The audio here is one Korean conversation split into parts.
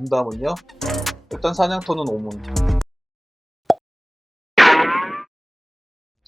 옹담은요? 일단 사냥터는 오문.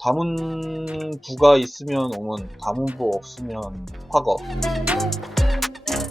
다문부가 있으면 오문, 다문부 없으면 화거.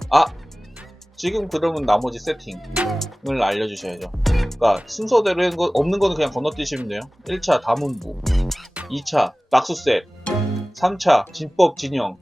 아! 지금 그러면 나머지 세팅을 알려주셔야죠. 그러니까 순서대로 한 거, 없는 거는 그냥 건너뛰시면 돼요. 1차 다문부, 2차 낙수셋, 3차 진법 진영,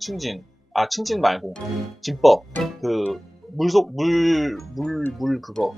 층진. 아, 층진 말고, 진법. 그, 물속, 물, 물, 물 그거.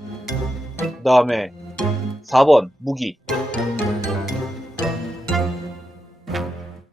그 다음에 4번, 무기.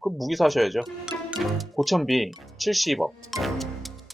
그 무기 사셔야죠. 고천비 70억.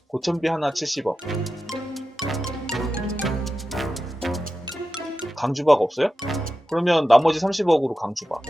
고천비 하나 70억. 강주박 없어요? 그러면 나머지 30억으로 강주박.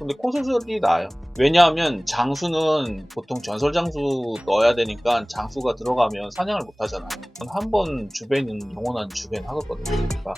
근데 콘솔이 나아요. 왜냐하면 장수는 보통 전설 장수 넣어야 되니까 장수가 들어가면 사냥을 못 하잖아요. 한 번 주배는 영원한 주배는 하거든요. 그러니까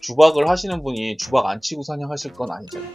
주박을 하시는 분이 주박 안 치고 사냥하실 건 아니잖아요.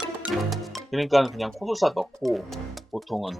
그러니까 그냥 코소사 넣고 보통은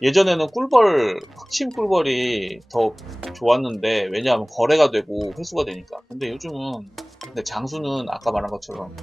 예전에는 꿀벌 흑침 꿀벌이 더 좋았는데 왜냐하면 거래가 되고 회수가 되니까. 근데 요즘은 근데 장수는 아까 말한 것처럼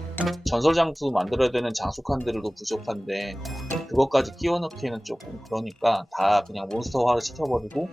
전설 장수 만들어야 되는 장수 칸들도 부족한데 그것까지 끼워 넣기에는 조금 그러니까 다 그냥 몬스터화를 시켜버리고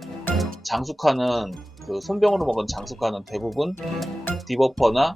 장수 칸은 그 손병으로 먹은 장수 칸은 대부분 디버퍼나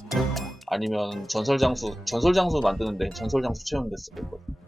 아니면 전설 장수 전설 장수 만드는데 전설 장수 채우는 데 쓰고 있거든요.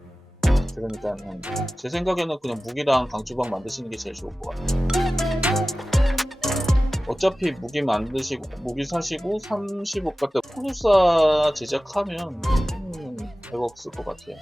그러니까 제 생각에는 그냥 무기랑 강주방 만드시는 게 제일 좋을 것 같아요. 어차피 무기 만드시고 무기 사시고 30억 갖다 포르사 제작하면 음, 100억 쓸 것 같아요.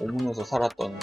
오문에서 살았더니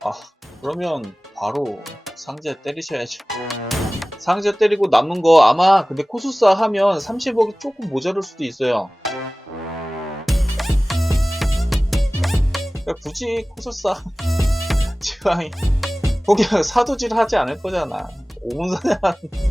아 그러면 바로 상제 때리셔야죠. 상제 때리고 남은 거 아마 근데 코수사 하면 30억이 조금 모자랄 수도 있어요. 그러니까 굳이 코수사 지방이 거기 사도질 하지 않을 거잖아. 오문사냥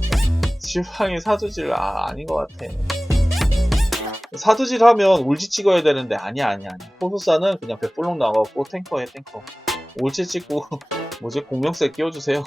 지방이 사도질 아 아닌 것 같아. 사도질 하면 울지 찍어야 되는데 아니야 아니야 아니야. 코수사는 그냥 백볼록 나가고 탱커해 탱커. 올치 찍고 뭐지 공명세 끼워주세요.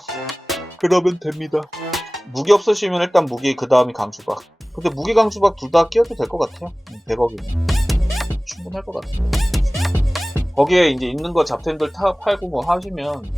그러면 됩니다. 무기 없으시면 일단 무기 그 다음이 강주박. 근데 무기 강주박 둘 다 끼워도 될 것 같아요. 100억이면 충분할 것 같아요. 거기에 이제 있는 거 잡템들 타 팔고 뭐 하시면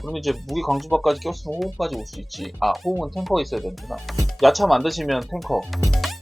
그러면 이제 무기 강주박까지 꼈으면 호응까지 올 수 있지. 아 호응은 탱커가 있어야 되는구나. 야차 만드시면 탱커.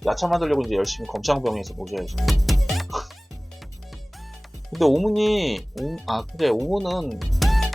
야차 만들려고 이제 열심히 검창병에서 모셔야지. 근데 오문이 오- 아 근데 오문은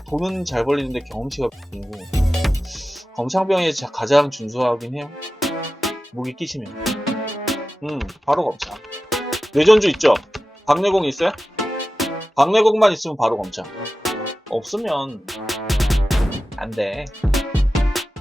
돈은 잘 벌리는데 경험치가 고 검창병이 자- 가장 준수하긴 해요. 무기 끼시면. 음 바로 검창. 내전주 있죠? 박내공 있어요? 박내공만 있으면 바로 검창. 없으면 안 돼.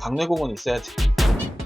강내공은 있어야 돼.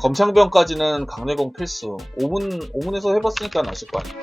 검창병까지는 강내공 필수. 5분, 5분에서 해봤으니까 아실 거 아니야.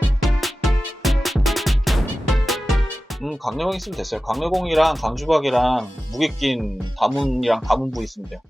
음, 강내공 있으면 됐어요. 강내공이랑 강주박이랑 무게 낀 다문이랑 다문부 있으면 돼요.